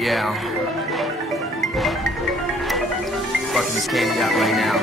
Yeah. Fucking this candy out right now.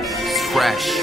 It's fresh.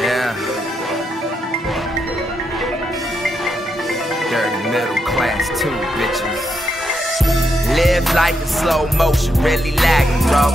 Yeah. Dirty middle class too, bitches. Live life in slow motion, really lagging, bro.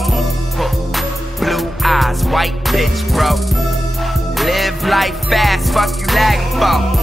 Blue eyes, white bitch, bro. Live life fast, fuck you lagging for.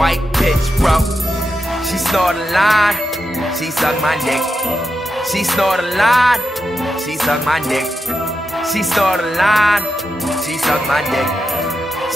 White bitch, bro. She snort a line, she suck my dick. She snort a line, she suck my dick. She snort a line, she suck my dick.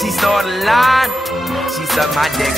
She snort a line, she suck my dick.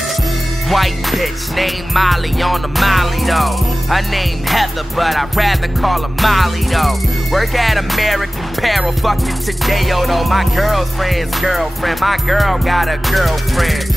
White bitch named Molly on the Molly though. Her name Heather, but I'd rather call her Molly though. Work at American Apparel, fucking Tadeo oh, though. My girlfriend's girlfriend, my girl got a girlfriend.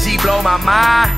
She blow my mind,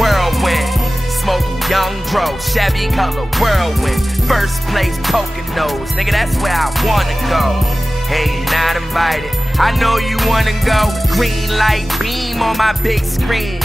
whirlwind. Smoking young dro, Chevy color whirlwind. First place poking nose, nigga, that's where I wanna go. Hey, not invited. I know you wanna go. Green light beam on my big screen.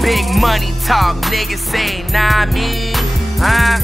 Big money talk, niggas saying, nah, I mean, huh?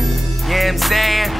Yeah, I'm saying,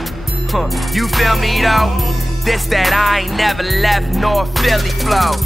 huh? You feel me though? This that I ain't never left nor Philly flow.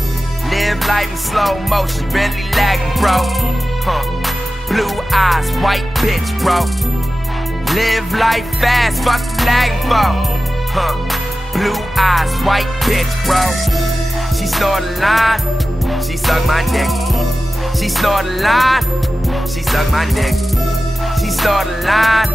Live life in slow motion, really bro. Huh? Blue eyes, white bitch, bro. Live life fast, fuck for. Huh? Blue eyes, white bitch, bro. She snort a line, she sucked my dick. She snort a line, she sucked my dick. She snort a line,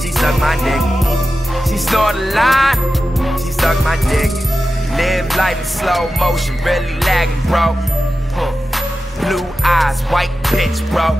she sucked my dick. She snort a line, she sucked my dick. Live life in slow motion, really lagging, bro. Huh. Blue eyes, bitch, bro.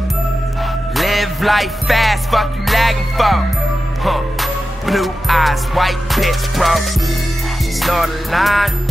Live life fast, fuck you lagging for. Huh. Blue eyes, white bitch, bro. She snort a line,